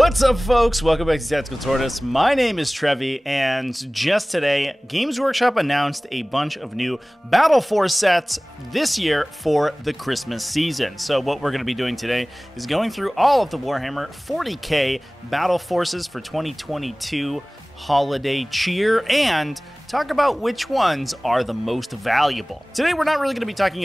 What's up, folks? Welcome back to Tactical Tortoise. My name is Trevy, and just today, Games Workshop announced a bunch of new Battle Force sets this year for the Christmas season. So what we're going to be doing today is going through all of the Warhammer 40k Battle Forces for 2022 holiday cheer and talk about which ones are the most valuable. Today, we're not really going to be talking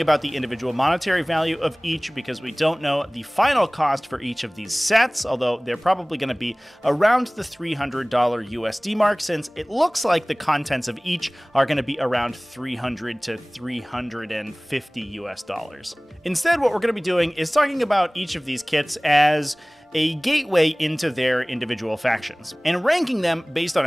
about the individual monetary value of each because we don't know the final cost for each of these sets, although they're probably going to be around the $300 USD mark since it looks like the contents of each are going to be around 300 to 350 US dollars. Instead, what we're going to be doing is talking about each of these kits as a gateway into their individual factions, and ranking them based on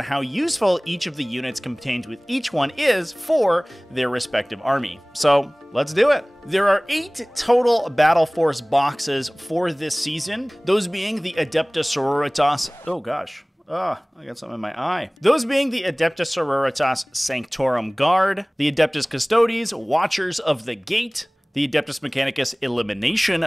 how useful each of the units contained with each one is for their respective army. So let's do it. There are eight total Battle Force boxes for this season, those being the Adeptus Sororitas. Oh gosh. Ah, oh, I got something in my eye. Those being the Adeptus Sororitas Sanctorum Guard, the Adeptus Custodes Watchers of the Gate, the Adeptus Mechanicus Elimination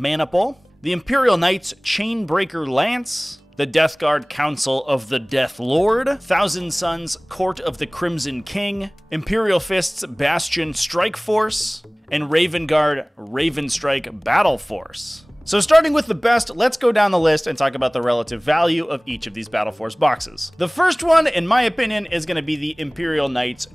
Maniple, the Imperial Knights Chainbreaker Lance, the Death Guard Council of the Death Lord, Thousand Sons Court of the Crimson King, Imperial Fists Bastion Strike Force, and Raven Guard Raven Strike Battle Force. So starting with the best, let's go down the list and talk about the relative value of each of these Battle Force boxes. The first one, in my opinion, is going to be the Imperial Knights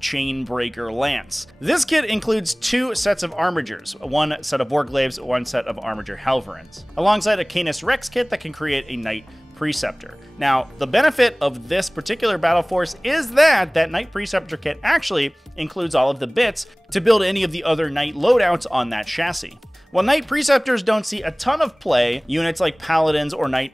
Chainbreaker Lance. This kit includes two sets of armigers, one set of Warglaives, one set of Armiger Helverins, alongside a Canis Rex kit that can create a Knight Preceptor. Now, the benefit of this particular Battle Force is that that Knight Preceptor kit actually includes all of the bits to build any of the other Knight loadouts on that chassis. While Knight Preceptors don't see a ton of play, units like Paladins or Knight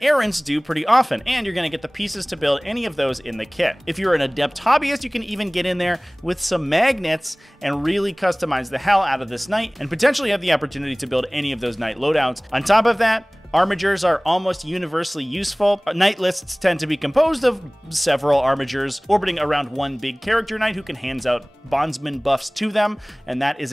Errants do pretty often, and you're going to get the pieces to build any of those in the kit. If you're an adept hobbyist, you can even get in there with some magnets and really customize the hell out of this Knight, and potentially have the opportunity to build any of those Knight loadouts. On top of that, Armigers are almost universally useful. Knight lists tend to be composed of several armigers orbiting around one big character knight who can hands out bondsman buffs to them, and that is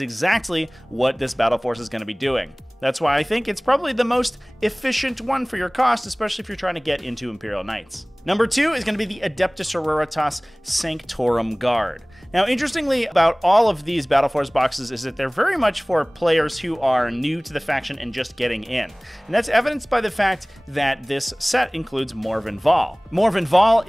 exactly what this battle force is going to be doing. That's why I think it's probably the most efficient one for your cost, especially if you're trying to get into Imperial Knights. Number two is going to be the Adeptus Sororitas Sanctorum Guard. Now, interestingly about all of these Battle Force boxes is that they're very much for players who are new to the faction and just getting in. And that's evidenced by the fact that this set includes Morvenn Vahl. Morvenn Vahl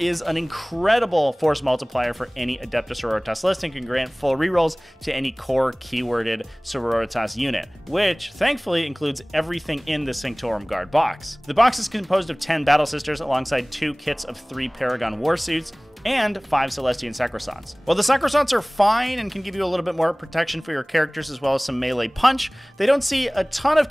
is an incredible force multiplier for any Adeptus Sororitas list and can grant full rerolls to any core keyworded Sororitas unit, which thankfully includes everything in the Sanctorum Guard box. The box is composed of 10 Battle Sisters alongside two kits of three Paragon Warsuits, and five Celestian Sacrosants. While the Sacrosants are fine and can give you a little bit more protection for your characters as well as some melee punch, they don't see a ton of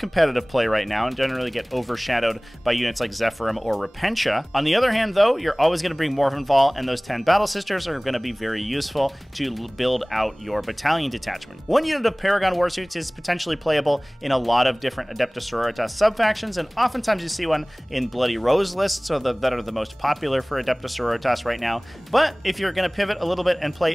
competitive play right now and generally get overshadowed by units like Zephyrim or Repentia. On the other hand, though, you're always going to bring Morvenn Vahl, and those 10 Battle Sisters are going to be very useful to build out your battalion detachment. One unit of Paragon Warsuits is potentially playable in a lot of different Adeptus Sororitas subfactions, and oftentimes you see one in Bloody Rose lists, so the, that are the most popular for Adeptus Sororitas right now. But if you're going to pivot a little bit and play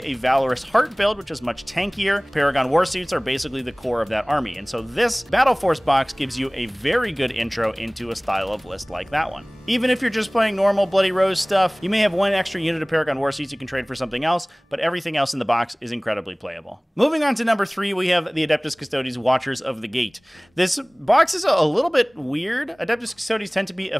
a Valorous Heart build, which is much tankier, Paragon Warsuits are basically the core of that army. And so this Battle Force box gives you a very good intro into a style of list like that one. Even if you're just playing normal Bloody Rose stuff, you may have one extra unit of Paragon War Warsuits you can trade for something else, but everything else in the box is incredibly playable. Moving on to number three, we have the Adeptus Custodes Watchers of the Gate. This box is a little bit weird. Adeptus Custodes tend to be a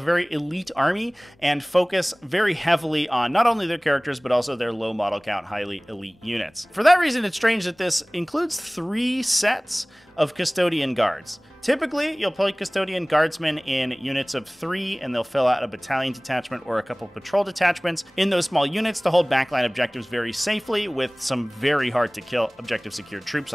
very elite army and focus very heavily on not only their characters, but also their low model count, highly elite units. For that reason, it's strange that this includes three sets of custodian guards. Typically, you'll play Custodian Guardsmen in units of three, and they'll fill out a battalion detachment or a couple patrol detachments in those small units to hold backline objectives very safely with some very hard to kill objective secured troops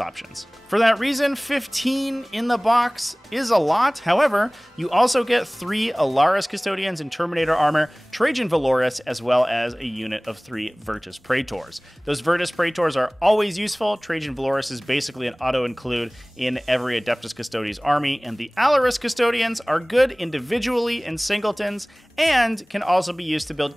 options. For that reason, 15 in the box is a lot. However, you also get three Allarus Custodians in Terminator armor, Trajann Valoris, as well as a unit of three Virtus Praetors. Those Virtus Praetors are always useful. Trajann Valoris is basically an auto include in every Adeptus Custodes armor army, and the Allarus Custodians are good individually in singletons and can also be used to build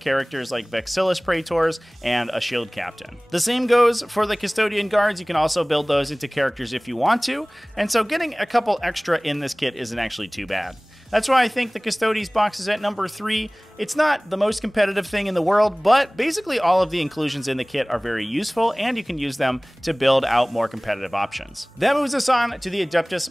characters like Vexillus Praetors and a Shield Captain. The same goes for the Custodian Guards. You can also build those into characters if you want to, and so getting a couple extra in this kit isn't actually too bad. That's why I think the Custodes box is at number three. It's not the most competitive thing in the world, but basically all of the inclusions in the kit are very useful and you can use them to build out more competitive options. That moves us on to the Adeptus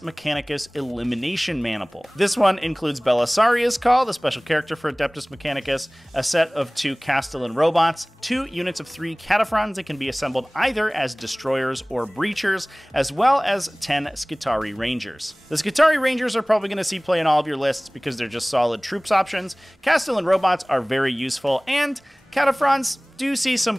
Mechanicus Elimination Maniple. This one includes Belisarius Cawl, the special character for Adeptus Mechanicus, a set of two Kastelan robots, two units of three Kataphrons that can be assembled either as destroyers or breachers, as well as 10 Skitarii Rangers. The Skitarii Rangers are probably going to see play in all of your lists because they're just solid troops options. Kastelan robots are very useful, and Kataphrons do see some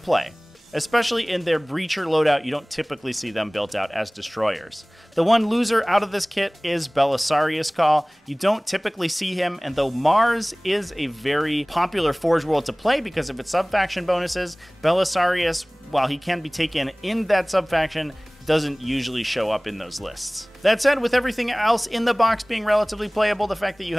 play. Especially in their breacher loadout, you don't typically see them built out as destroyers. The one loser out of this kit is Belisarius Cawl. You don't typically see him, and though Mars is a very popular Forge World to play because of its sub-faction bonuses, Belisarius, while he can be taken in that sub-faction, doesn't usually show up in those lists. That said, with everything else in the box being relatively playable, the fact that you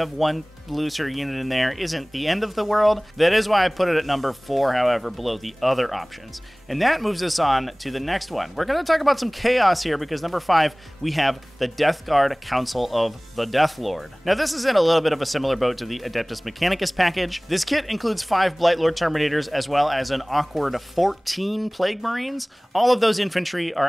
have one looser unit in there isn't the end of the world. That is why I put it at number four, however, below the other options. And that moves us on to the next one. We're going to talk about some chaos here because number five, we have the Death Guard Council of the Death Lord. Now, this is in a little bit of a similar boat to the Adeptus Mechanicus package. This kit includes five Blight Lord Terminators as well as an awkward 14 Plague Marines. All of those infantry are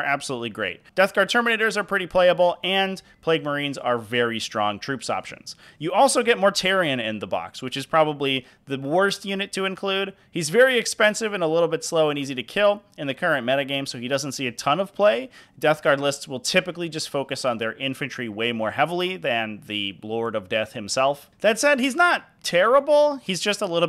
absolutely great. Death Guard Terminators are pretty playable, and Plague Marines are very strong troops options. You also get Mortarion in the box, which is probably the worst unit to include. He's very expensive and a little bit slow and easy to kill in the current metagame, so he doesn't see a ton of play. Death Guard lists will typically just focus on their infantry way more heavily than the Lord of Death himself. That said, he's not terrible. He's just a little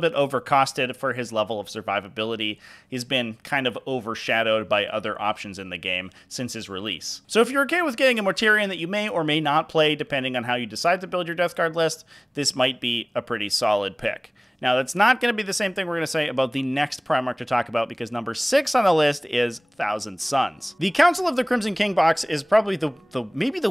bit overcosted for his level of survivability. He's been kind of overshadowed by other options in the game since his release. So if you're okay with getting a Mortarion that you may or may not play, depending on how you decide to build your Death Guard list, this might be a pretty solid pick. Now, that's not going to be the same thing we're going to say about the next Primarch to talk about because number six on the list is Thousand Sons. The Council of the Crimson King box is probably the, the maybe the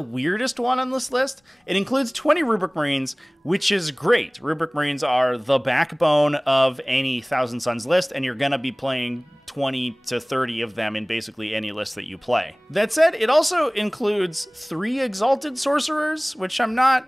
weirdest one on this list. It includes 20 Rubric Marines, which is great. Rubric Marines are the backbone of any Thousand Sons list, and you're going to be playing 20 to 30 of them in basically any list that you play. That said, it also includes three Exalted Sorcerers, which I'm not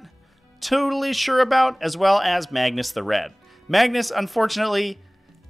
totally sure about, as well as Magnus the Red. Magnus, unfortunately,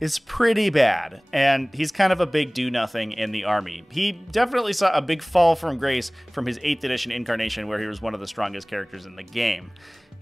is pretty bad, and he's kind of a big do nothing in the army. He definitely saw a big fall from grace from his 8th edition incarnation, where he was one of the strongest characters in the game.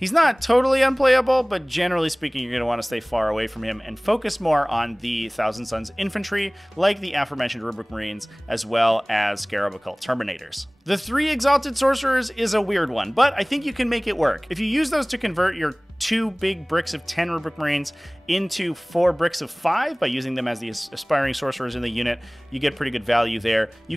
He's not totally unplayable, but generally speaking, you're going to want to stay far away from him and focus more on the Thousand Sons infantry, like the aforementioned Rubric Marines, as well as Scarab Occult Terminators. The three Exalted Sorcerers is a weird one, but I think you can make it work. If you use those to convert your two big bricks of 10 Rubric Marines into four bricks of five by using them as the aspiring sorcerers in the unit. You get pretty good value there. You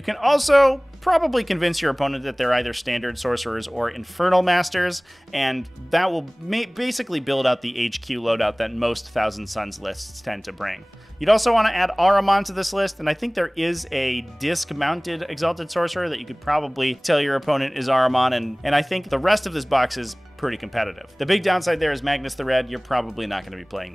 can also probably convince your opponent that they're either standard sorcerers or infernal masters, and that will basically build out the HQ loadout that most Thousand Sons lists tend to bring. You'd also want to add Ahriman to this list, and I think there is a disc-mounted Exalted Sorcerer that you could probably tell your opponent is Ahriman, and, and I think the rest of this box is pretty competitive. The big downside there is Magnus the Red. You're probably not going to be playing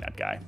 that guy.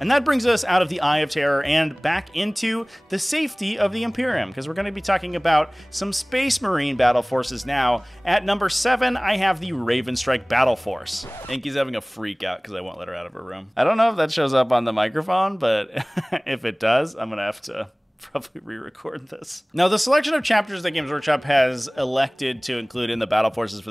And that brings us out of the Eye of Terror and back into the safety of the Imperium, because we're going to be talking about some Space Marine battle forces now. At number seven, I have the Ravenstrike Battle Force. Inky's having a freak out because I won't let her out of her room. I don't know if that shows up on the microphone, but if it does, I'm going to have to probably re-record this. Now, the selection of chapters that Games Workshop has elected to include in the battle forces for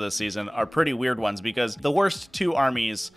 this season are pretty weird ones because the worst two armies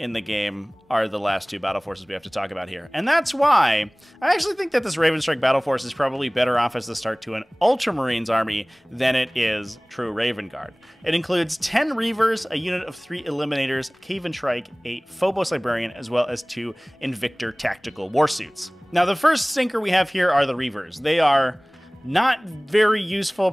in the game are the last two battle forces we have to talk about here. And that's why I actually think that this Ravenstrike battle force is probably better off as the start to an Ultramarines army than it is true Raven Guard. It includes 10 Reivers, a unit of 3 Eliminators, Kayvaan Shrike, a Phobos Librarian, as well as two Invictor Tactical Warsuits. Now, the first sinker we have here are the Reivers. They are not very useful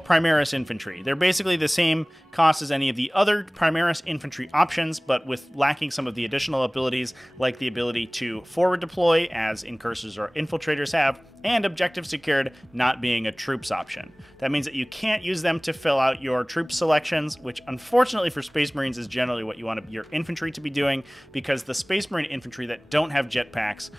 Primaris infantry. They're basically the same cost as any of the other Primaris infantry options, but with lacking some of the additional abilities like the ability to forward deploy, as incursors or infiltrators have, and objective secured not being a troops option. That means that you can't use them to fill out your troop selections, which unfortunately for Space Marines is generally what you want your infantry to be doing, because the Space Marine infantry that don't have jetpacks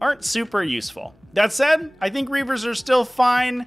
aren't super useful. That said, I think Reivers are still fine.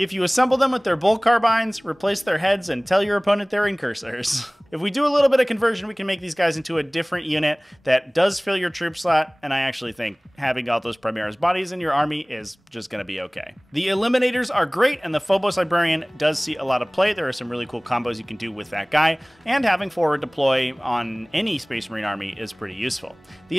If you assemble them with their bolt carbines, replace their heads, and tell your opponent they're incursors. If we do a little bit of conversion, we can make these guys into a different unit that does fill your troop slot, and I actually think having all those Primaris bodies in your army is just going to be okay. The Eliminators are great, and the Phobos Librarian does see a lot of play. There are some really cool combos you can do with that guy, and having forward deploy on any Space Marine army is pretty useful. The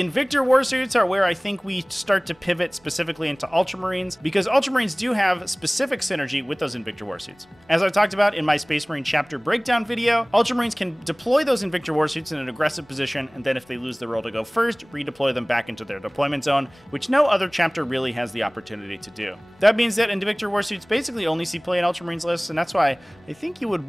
Invictor Warsuits are where I think we start to pivot specifically into Ultramarines, because Ultramarines do have specific synergy with those Invictor Warsuits. As I talked about in my Space Marine chapter breakdown video, Ultramarines can deploy those Invictor Warsuits in an aggressive position, and then if they lose the roll to go first, redeploy them back into their deployment zone, which no other chapter really has the opportunity to do. That means that Invictor Warsuits basically only see play in Ultramarines lists, and that's why I think you would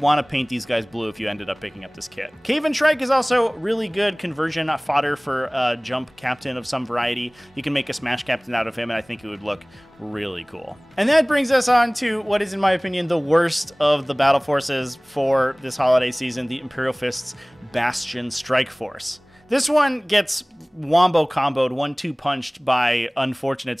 want to paint these guys blue if you ended up picking up this kit. Kayvaan Shrike is also really good conversion fodder for a jump captain of some variety. You can make a smash captain out of him, and I think it would look really cool. And that brings us on to what is, in my opinion, the worst of the battle forces for this holiday season, the Imperial Fist's Bastion Strike Force. This one gets wombo comboed, one two punched by unfortunate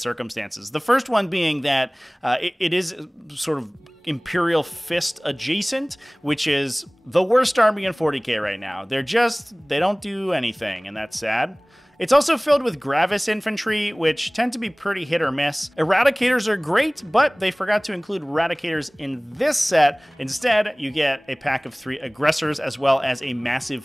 circumstances. The first one being that uh, it, it is sort of Imperial Fist adjacent, which is the worst army in 40k right now. They're just, they don't do anything, and that's sad. It's also filled with Gravis infantry, which tend to be pretty hit or miss. Eradicators are great, but they forgot to include Eradicators in this set. Instead, you get a pack of three Aggressors as well as a massive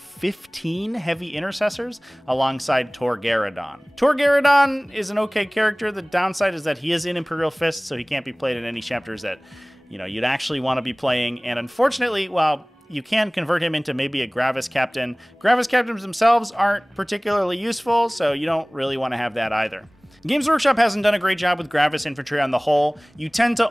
15 Heavy Intercessors alongside Tor Garadon. Torgarodon is an okay character. The downside is that he is in Imperial Fist, so he can't be played in any chapters that you know you'd actually want to be playing. And unfortunately, while you can convert him into maybe a Gravis captain. Gravis captains themselves aren't particularly useful, so you don't really want to have that either. Games Workshop hasn't done a great job with Gravis infantry on the whole. You tend to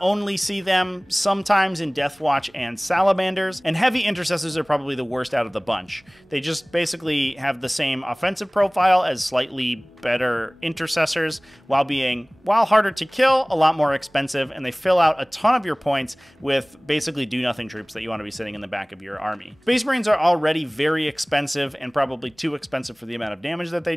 only see them sometimes in Deathwatch and Salamanders, and heavy intercessors are probably the worst out of the bunch. They just basically have the same offensive profile as slightly better intercessors while being, while harder to kill, a lot more expensive, and they fill out a ton of your points with basically do-nothing troops that you want to be sitting in the back of your army. Space Marines are already very expensive and probably too expensive for the amount of damage that they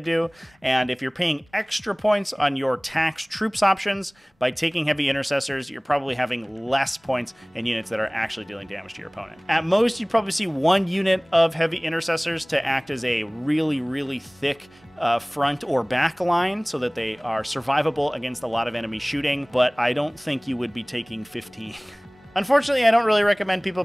do, and if you're paying extra points on your tax troops options, by taking heavy intercessors, you're probably having less points in units that are actually dealing damage to your opponent. At most, you'd probably see one unit of heavy intercessors to act as a really, really thick uh, front or back line so that they are survivable against a lot of enemy shooting, but I don't think you would be taking 15. Unfortunately, I don't really recommend people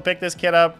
pick this kit up.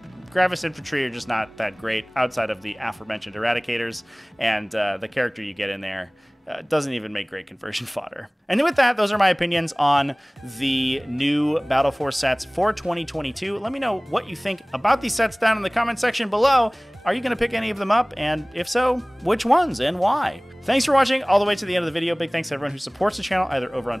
Gravis Infantry are just not that great outside of the aforementioned Eradicators and uh, the character you get in there uh, doesn't even make great conversion fodder. And with that, those are my opinions on the new Battle Force sets for 2022. Let me know what you think about these sets down in the comment section below. Are you going to pick any of them up? And if so, which ones and why? Thanks for watching all the way to the end of the video. Big thanks to everyone who supports the channel, either over on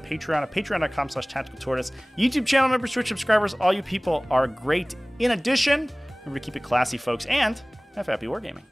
Patreon at patreon.com slash tacticaltortoise, YouTube channel members, Twitch subscribers. All you people are great. In addition, remember to keep it classy, folks, and have happy wargaming.